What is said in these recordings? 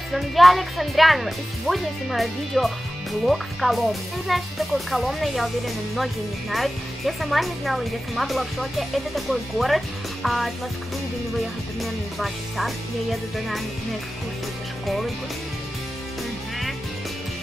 Привет, с вами я, Александрянова, и сегодня я снимаю видео влог в Коломне. Не знаю, что такое Коломна, я уверена, многие не знают. Я сама не знала, я сама была в шоке. Это такой город, а от Москвы до него ехать примерно 2 часа. Я еду туда на, на экскурсию со школы.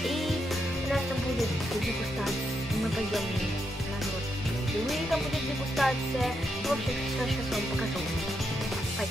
И у нас там будет дегустация. Мы пойдем на вот и там будет дегустация. В общем, все сейчас вам покажу. Пой.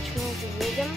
Уже едем.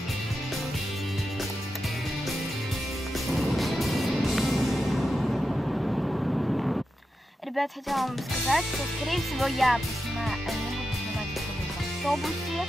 Ребят, хотела вам сказать, что, скорее всего, я поснимаю, э, не буду снимать это в автобусе.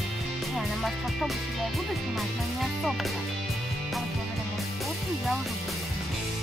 Не, ну, может, в автобусе я и буду снимать, но не особо. А вот во время экскурсии я уже буду снимать.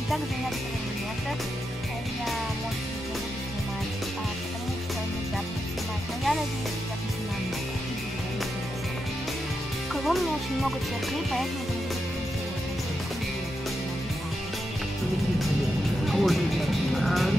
И также некоторые моменты э, я, может быть, не буду снимать, а, потому что нельзя будет снимать. Но я надеюсь, Коломне очень много церквей, поэтому там. Вот.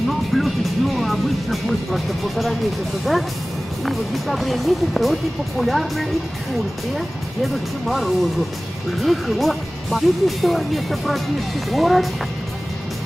Но плюс еще обычно после просто полтора месяца, да? И вот в декабре месяце очень популярная экскурсия Дедушке Морозу. Здесь его видите, что место прописки город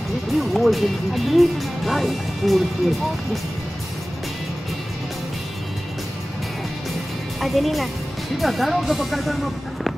и привозим детей на экскурсии. Аделина, Ребят, дорога, по которой мы...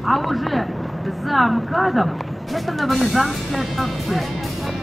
А уже за МКАДом это Новорязанское шоссе.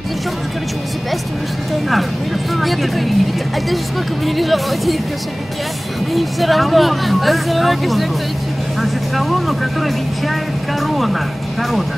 Девчонка, короче, на запястье что-то Так, что на Я такой, видите? а даже сколько бы ни лежало денег в кошельке, они все равно да, равно колонну. кошелек. Значит, колонну, которая венчает корона. Корона.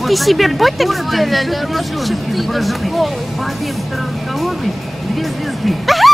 Вот Ты себе сделай, еще да, может, чтоб ты голый. По обеим сторонам колонны две звезды.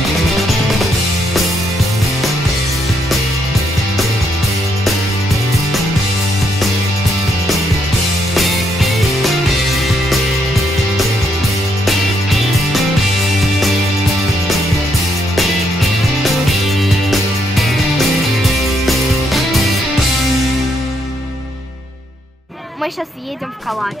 мы сейчас едем в Калачную.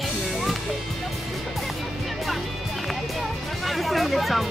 С лицом.